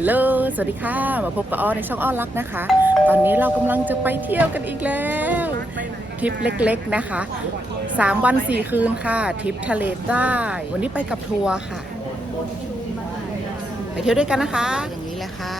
ลโหล สวัสดีค่ะ มาพบกับอ้อในช่องอ้อรักนะคะ ตอนนี้เรากำลังจะไปเที่ยวกันอีกแล้ว ทริปเล็กๆนะคะ 3 วัน 4 คืนค่ะ ทริปทะเลใต้ วันนี้ไปกับทัวร์ค่ะ ไปเที่ยวด้วยกันนะคะ อย่างนี้แหละค่ะ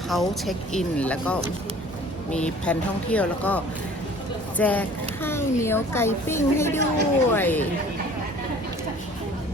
เขาเช็คอินแล้วก็มีแผนท่องเที่ยวแล้วก็แจกข้าวเหนียวไก่ปิ้งให้ด้วย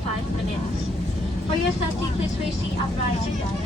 five minutes. For your safety, please raise seat upright.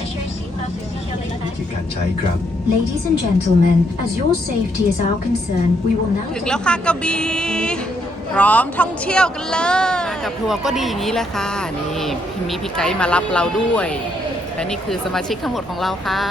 Ensure your seatbelt is securely ที่ fastened. การใช้ครับ Ladies and gentlemen, as your safety is our concern, we will now ถึงแล้วค่ะกระบี่พร้อมท่องเที่ยวกันเลยมากับทัวร์ก็ดีอย่างนี้แหละค่ะ นี่มีพี่ไกด์มารับเราด้วย และนี่คือสมาชิกทั้งหมดของเราค่ะ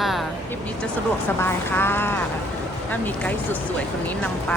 ทริปนี้จะสะดวกสบายค่ะ ถ้ามีไกด์สุดสวยคนนี้นำไป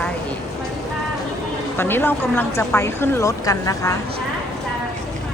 ตอนนี้เรากำลังจะไปขึ้นรถกันนะคะ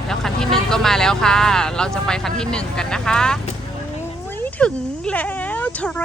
แล้วคันที่หนึ่งก็มาแล้วค่ะ เราจะไปคันที่หนึ่งกันนะคะโอ้ยถึงแล้วทะเล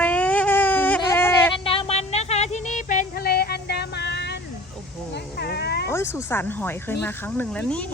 ทะเลอันดามันนะคะ ที่นี่เป็นทะเลอันดามันโอ้โหนะคะโอ้ยสุสานหอยเคยมาครั้งหนึ่งแล้วนี่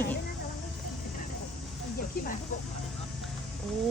โอ้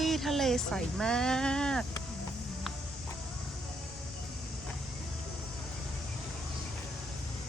ยทะเลใสมาก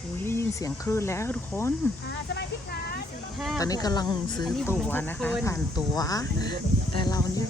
อ้ยได้ยินเสียงคลื่นแล้วทุกคนอ่าสมาชิกคะตอนนี้กำลังซื้อตั๋วนะคะผ่านตั๋ว แต่เรานี่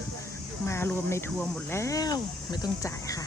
มารวมในทัวร์หมดแล้ว ไม่ต้องจ่ายค่ะ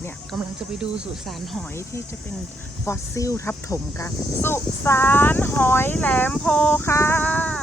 เนี่ยกำลังจะไปดูสุสานหอยที่จะเป็นฟอสซิลทับถมกัน สุสานหอยแหลมโพค่ะ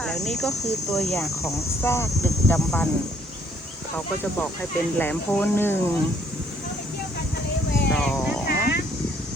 แล้วนี่ก็คือตัวอย่างของซากดึกดำบรรพ์เขาก็จะบอกให้เป็นแหลมโพหนึ่งเที่ยวกันทะเลแหวกสอง นะคะ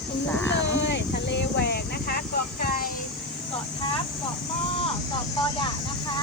ตรงนู้นเลยทะเลแหวกนะคะ เกาะไก่ ครับเกาะหม้อเกาะปอดะนะคะ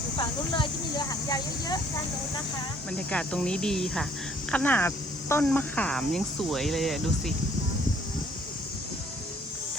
อยู่ฝั่งนู้นเลยที่มีเรือหางยาวเยอะๆด้านนู้นนะคะ บรรยากาศตรงนี้ดีค่ะ ขนาดต้นมะขามยังสวยเลยดูสิ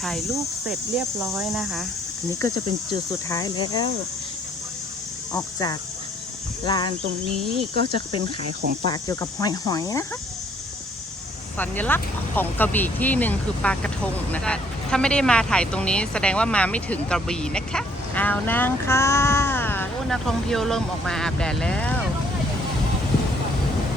ถ่ายรูปเสร็จเรียบร้อยนะคะ อันนี้ก็จะเป็นจุดสุดท้ายแล้ว ออกจากลานตรงนี้ก็จะเป็นขายของฝากเกี่ยวกับหอยหอยนะคะ สัญลักษณ์ของกระบี่ที่หนึ่งคือปลากระทงนะคะ ถ้าไม่ได้มาถ่ายตรงนี้แสดงว่ามาไม่ถึงกระบี่นะคะอ่าวนางค่ะโอ้นักท่องเที่ยวเริ่มออกมาอาบแดดแล้ว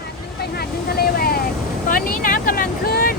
หาดหนึงไปหาดหนึงทะเลแหวก ตอนนี้น้ำกำลังขึ้น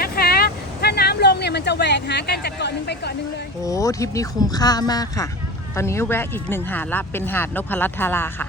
นะคะ ถ้าน้ำลงเนี่ยมันจะแหวกหากันจากเกาะหนึ่งไปเกาะหนึ่งเลย โอ้ทริปนี้คุ้มค่ามากค่ะ ตอนนี้แวะอีกหนึ่งหาดละเป็นหาดนพรัตน์ธาราค่ะ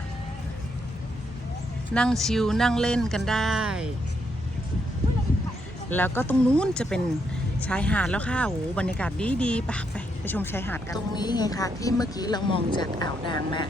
นั่งชิลนั่งเล่นกันได้ แล้วก็ตรงนู้นจะเป็นชายหาดแล้วค่ะโอ้บรรยากาศดีดีๆไปไปไปชมชายหาดกัน ตรงนี้ไงคะที่เมื่อกี้เรามองจากอ่าวนางมา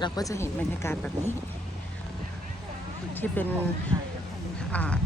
เราก็จะเห็นบรรยากาศแบบนี้ ที่เป็น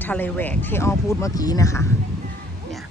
ทะเลแหวกที่อ้อพูดเมื่อกี้นะคะ เนี่ย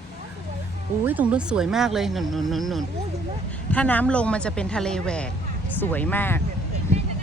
อุ้ยตรงนู้นสวยมากเลยหนุนหนุนหนุนหนุนถ้าน้ำลงมันจะเป็นทะเลแหวกสวยมาก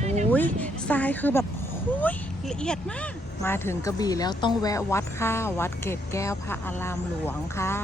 อุ้ยทรายคือแบบอุ้ยละเอียดมาก มาถึงกระบี่แล้วต้องแวะวัดค่ะ วัดเกตแก้วพระอารามหลวงค่ะ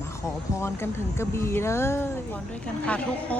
มาขอพรกันถึงกระบี่เลยขอพรด้วยกันค่ะทุกค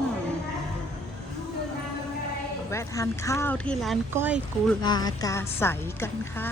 น แวะทานข้าวที่ร้านก้อยกุลากาใสกันค่ะ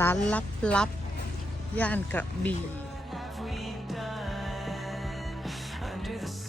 ร้านลับๆย่านกระบี่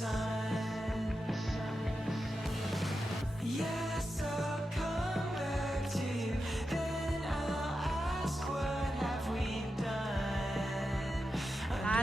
ร้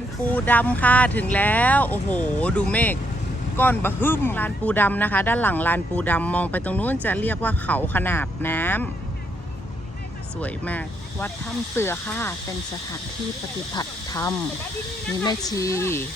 านปูดำค่ะถึงแล้ว โอ้โห ดูเมฆก้อนบะฮึ่มร้านปูดำนะคะ ด้านหลังร้านปูดำมองไปตรงนู้นจะเรียกว่าเขาขนาบน้ำสวยมาก วัดถ้ำเสือค่ะ เป็นสถานที่ปฏิบัติธรรม มีแม่ชี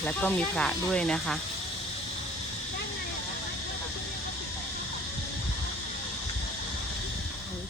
แล้วก็มีพระด้วยนะคะ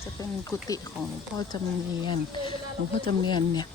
จะเป็นกุฏิของหลวงพ่อจำเนียนหลวงพ่อจำเนียนเนี่ย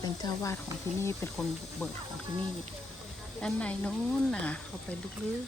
เป็นเจ้าวาดของที่นี่เป็นคนบุกเบิกของที่นี่ด้านในนู้นน่ะเข้าไปลึก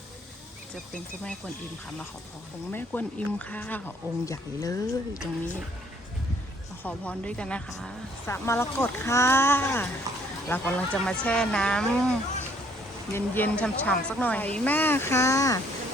ๆจะเป็นเจ้าแม่กวนอิมค่ะมาขอพรองค์แม่กวนอิมค่ะองค์ใหญ่เลยตรงนี้มาขอพรด้วยกันนะคะสระมรกตค่ะเรากำลังจะมาแช่น้ำเย็นๆช่ำๆสักหน่อยใหญ่มากค่ะ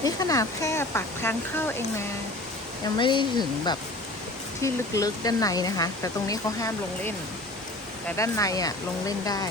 นี่ขนาดแค่ปากทางเข้าเองนะยังไม่ได้ถึงแบบที่ลึกๆด้านในนะคะ แต่ตรงนี้เขาห้ามลงเล่น แต่ด้านในอะลงเล่นได้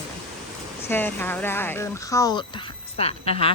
แช่เท้าได้ เดินเข้าสระนะคะ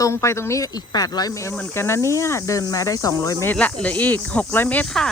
ตรงไปตรงนี้อีก 800 เมตรเหมือนกันนะเนี่ย เดินมาได้ 200 เมตรละเหลืออีก 600 เมตรค่ะ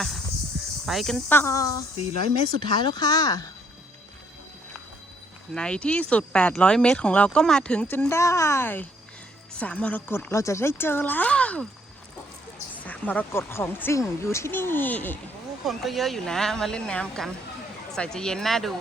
ไปกันต่อ 400 เมตรสุดท้ายแล้วค่ะ ในที่สุด 800 เมตรของเราก็มาถึงจนได้สามมรกตเราจะได้เจอแล้วสามมรกตของจริงอยู่ที่นี่โอ้คนก็เยอะอยู่นะ มาเล่นน้ำกัน ใส่จะเย็นน่าดู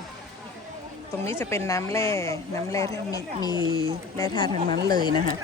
ตรงนี้จะเป็นน้ำแร่น้ำแร่ที่มีมีแร่ธาตุทั้งนั้นเลยนะคะ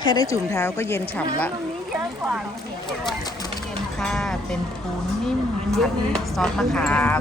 แค่ได้จุ่มเท้าก็เย็นฉ่ำละเย็นค่ะเป็นปูนนิ่มผัดซอสมะขาม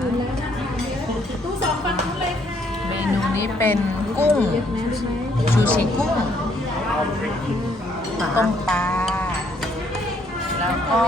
ตู้สองฝั่งนู้นเลยค่ะเมนูนี้เป็นกุ้งชูชีกุ้งต้มปลาแล้วก็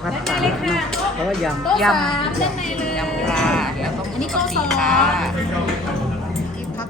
ผัดปลาเนาะเพราะว่ายำโต๊ะยสามด้านในเลยำยำปลาแล้วก็อันนี้โต๊ะสอง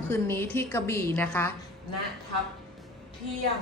คืนนี้ที่กระบี่นะคะณทับเที่ยง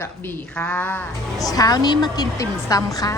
กระบี่ค่ะ เช้านี้มากินติ่มซำค่ะ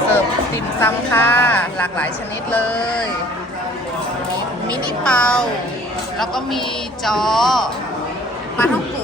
เสิร์ฟติ่มซำค่ะ หลากหลายชนิดเลย มินิเปา แล้วก็มีจอปลาท่องโก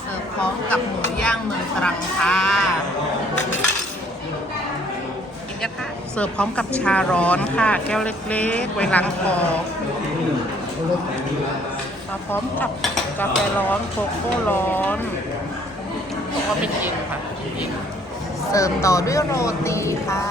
เสิร์ฟพร้อมกับหมูย่างเมืองตรังค่ะ เสิร์ฟพร้อมกับชาร้อนค่ะ แก้วเล็กๆ ไว้ล้างคอมาพร้อมกับกาแฟร้อนโกโก้ร้อนแล้วก็เป็นเย็นค่ะเย็นเสริมต่อด้วยโรตีค่ะ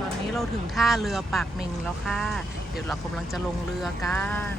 ตอนนี้เราถึงท่าเรือปากเมงแล้วค่ะ เดี๋ยวเรากำลังจะลงเรือกัน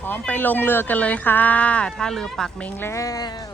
พร้อมไปลงเรือกันเลยค่ะ ท่าเรือปากเมงแล้วป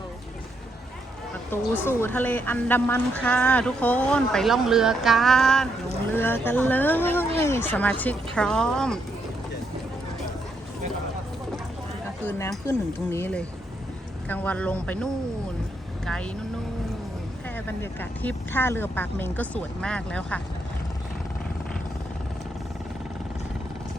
ระ ตูสู่ทะเลอันดามันค่ะ ทุกคนไปล่องเรือกันลงเรือกันเลย สมาชิกพร้อมก็คือน้ำขึ้นถึงตรงนี้เลย กลางวันลงไปนู่น ไกลนู่นแค่บรรยากาศที่ท่าเรือปากเมงก็สวยมากแล้วค่ะ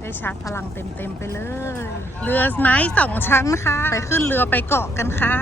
ได้ชาร์จพลังเต็มๆไปเลย เรือไม้สองชั้นค่ะ ไปขึ้นเรือไปเกาะกันค่ะ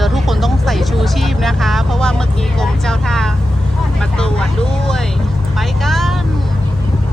รือทุกคนต้องใส่ชูชีพนะคะ เพราะว่าเมื่อกี้กรมเจ้าท่ามาตรวจด้วย ไปกัน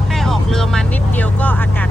แค่ออกเรือมานิดเดียวก็อากาศ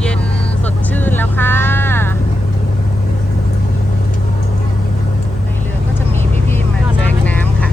เย็นสดชื่นแล้วค่ะในเรือก็จะมีพี่ๆมาแจกน้ำค่ะ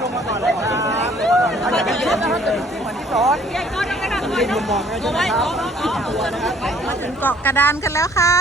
ถ้ำมรกตนะคะถ้ำมรกตตรงนี้เขาจะมีทางเป็นถ้ำนะคะให้เราไปมาถึงเกาะกระดานกันแล้วค่ะ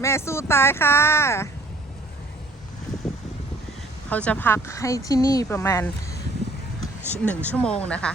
แม่สู้ตายค่ะ เขาจะพักให้ที่นี่ประมาณหนึ่งชั่วโมงนะคะ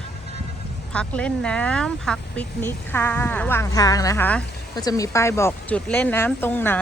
พักเล่นน้ำพักปิกนิกค่ะ ระหว่างทางนะคะ ก็จะมีป้ายบอกจุดเล่นน้ำตรงไหน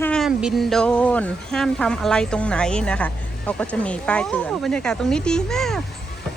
ห้ามบินโดรนห้ามทำอะไรตรงไหนนะคะเขาก็จะมีป้ายเตือนบรรยากาศตรงนี้ดีมาก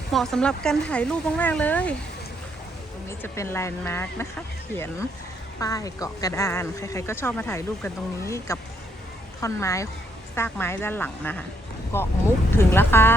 เหมาะสำหรับการถ่ายรูปมากๆเลย ตรงนี้จะเป็นแลนด์มาร์กนะคะ เขียนป้ายเกาะกระดาน ใครๆก็ชอบมาถ่ายรูปกันตรงนี้กับท่อนไม้ซากไม้ด้านหลังนะคะเกาะมุกถึงแล้วค่ะ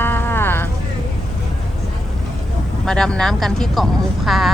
มาดำน้ำกันที่เกาะมุกค่ะ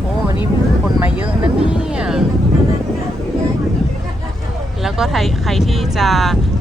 โอ้วันนี้คนมาเยอะนะเนี่ยแล้ว ก็ใครใครที่จะ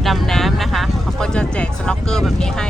ดำน้ำนะคะเขาก็จะแจกสโนว์เกอร์แบบนี้ให้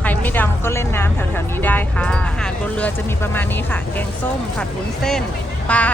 ใครไม่ดำก็เล่นน้ำแถวๆนี้ได้ค่ะ อาหารบนเรือจะมีประมาณนี้ค่ะ แกงส้ม ผัดวุ้นเส้น ปลา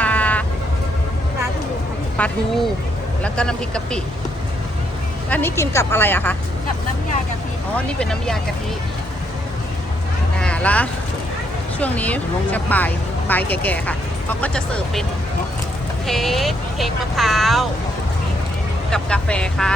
ปลาทูปลาทู แล้วก็น้ำพริกกะปิ อันนี้กินกับอะไรอะคะ กับน้ำยากะทิ อ๋อ นี่เป็นน้ำยากะทิอ่าแล้วช่วงนี้จะบ่ายบ่ายแก่ๆค่ะเขาก็จะเสิร์ฟเป็นเค้กเค้กมะพร้าว กับกาแฟค่ะ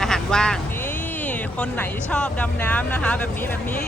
อาหารว่าง นี่คนไหนชอบดำน้ำนะคะ แบบนี้แบบนี้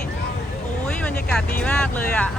อุ้ยบรรยากาศดีมากเลยอะ่ะ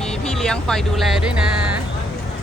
มีพี่เลี้ยงคอยดูแลด้วยนะ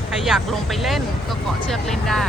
ใครอยากลงไปเล่นก็เกาะเชือกเล่นได้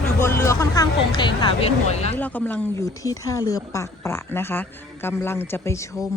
อยู่บนเรือค่อนข้างโคงเคงค่ะเวียนหัวแล้วเรากำลังอยู่ที่ท่าเรือปากประนะคะกำลังจะไปชม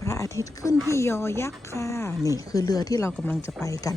พระอาทิตย์ขึ้นที่ยอยักษ์ค่ะ นี่คือเรือที่เรากำลังจะไปกัน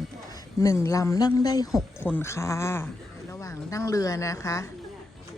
หนึ่งลำนั่งได้หกคนค่ะระห ว่างนั่งเรือนะคะ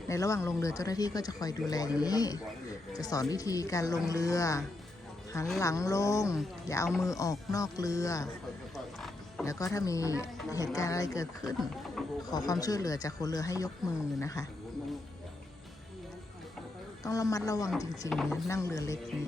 ในระหว่างลงเรือเจ้าหน้าที่ก็จะคอยดูแลอย่างนี้ จะสอนวิธีการลงเรือ หันหลังลง อย่าเอามือออกนอกเรือ แล้วก็ถ้ามีเหตุการณ์อะไรเกิดขึ้น ขอความช่วยเหลือจากคนเรือให้ยกมือนะคะ ต้องระมัดระวังจริงๆ นั่งเรือเล็กนี้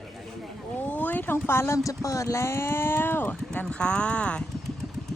โอ้ยท้องฟ้าเริ่มจะเปิดแล้ว นั่นค่ะ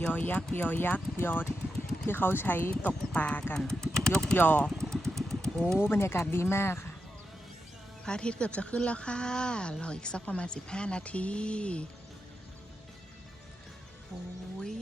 ยอยักษ์ยอยักษ์ยอ ที่เขาใช้ตกปลากัน ยกยอ โอ้บรรยากาศดีมากค่ะพระอาทิตย์เกือบจะขึ้นแล้วค่ะรออีกสักประมาณ 15 นาทีโอ้ย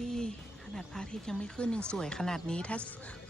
ขนาดพระอาทิตย์ยังไม่ขึ้นยังสวยขนาดนี้ถ้า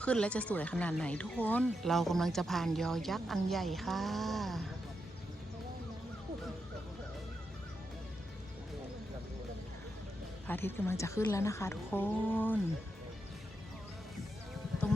ขึ้นแล้วจะสวยขนาดไหนทุกคน เรากำลังจะผ่านยอยักษ์อันใหญ่ค่ะพระอาทิตย์กำลังจะขึ้นแล้วนะคะทุกคน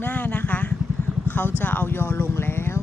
หน้านะคะ เขาจะเอายอลงแล้ว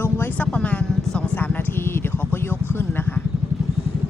ลงไว้สักประมาณ2-3นาที เดี๋ยวเขาก็ยกขึ้นนะคะ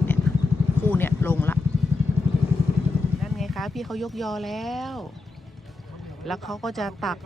เนี่ยคู่เนี่ยลงละ นั่นไงคะ พี่เขายกยอแล้ว แล้วเขาก็จะตัก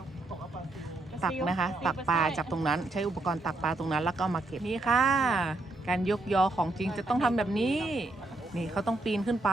ตักนะคะ ตักปลาจากตรงนั้น ใช้อุปกรณ์ตักปลาตรงนั้นแล้วก็มาเก็บนี่ค่ะ การยกยอของจริงจะต้องทำแบบนี้ นี่เขาต้องปีนขึ้นไป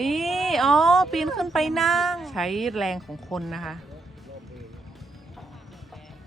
นี่ อ๋อ ปีนขึ้นไปนั่ง ใช้แรงของคนนะคะ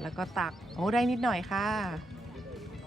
แล้วก็ตัก โอ้ ได้นิดหน่อยค่ะ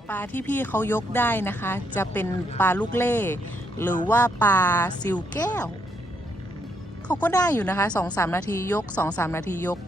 ปลาที่พี่เขายกได้นะคะ จะเป็นปลาลูกเล่ หรือว่าปลาซิวแก้ว เขาก็ได้อยู่นะคะสองสามนาทียกสองสามนาทียก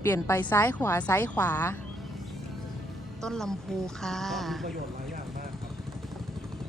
เปลี่ยนไปซ้ายขวาซ้ายขวา ต้นลำพูค่ะประโยชน์หลายอย่าง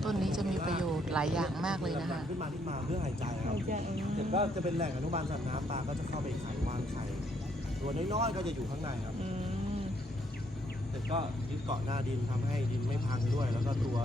ต้นนี้จะมีประโยชน์หลายอย่างมากเลยนะคะขึ้นมาขึ้นมาเพื่อหายใจครับ เด็กก็จะเป็นแหล่งอนุบาลสัตว์น้ำปลาก็จะเข้าไปไข่วางไข่ตัวน้อยๆก็จะอยู่ข้างในครับอืมเด็กก็ยึดเกาะหน้าดินทำให้ดินไม่พังด้วย แล้วก็ตัว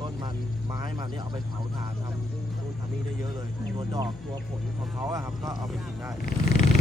ต้นมันไม้มันเนี่ยเอาไปเผาถ่านทำนู่นทำนี่ได้เยอะเลยตัวดอกตัวผลของเขาอะครับ ก็เอาไปกินได้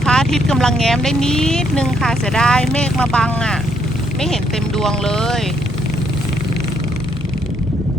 พระอาทิตย์กำลังแง้มได้นิดนึงค่ะเสียดายเมฆมาบังอะไม่เห็นเต็มดวงเลย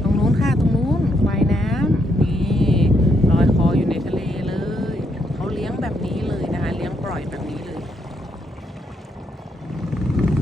ตรงนู้นค่ะตรงนู้นควายน้ำนี่ลอยคออยู่ในทะเลเลย เขาเลี้ยงแบบนี้เลยนะคะ เลี้ยงปล่อยแบบนี้เลย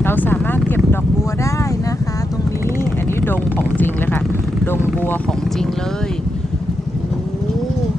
เราสามารถเก็บดอกบัวได้นะคะ ตรงนี้ อันนี้ดงของจริงเลยค่ะ ดงบัวของจริงเลยโอ้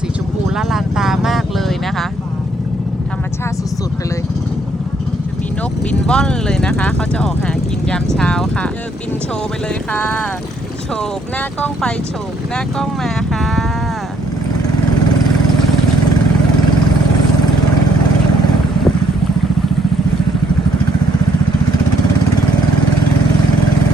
สีชมพูละลานตามากเลยนะคะ ธรรมชาติสุดๆไปเลย จะมีนกบินว่อนเลยนะคะ เขาจะออกหากินยามเช้าค่ะเออบินโช ว์ไปเลยค่ะ โฉบหน้ากล้องไปโฉบหน้ากล้องมาค่ะ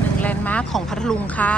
หนึ่งแลนด์มาร์คของพัทลุงค่ะ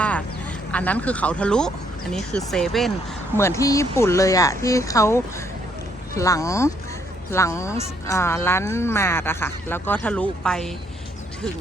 อันนั้นคือเขาทะลุ อันนี้คือเซเว่น เหมือนที่ญี่ปุ่นเลยอะที่เขาหลังหลังร้านมาดอะค่ะ แล้วก็ทะลุไปถึง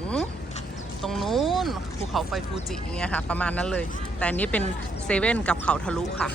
ตรงนู้นภูเขาไฟฟูจิอย่างเงี้ยค่ะ ประมาณนั้นเลย แต่อันนี้เป็นเซเว่นกับเขาทะลุค่ะ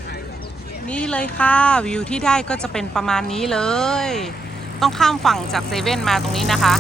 นี่เลยค่ะวิวที่ได้ก็จะเป็นประมาณนี้เลย ต้องข้ามฝั่งจากเซเว่นมาตรงนี้นะคะ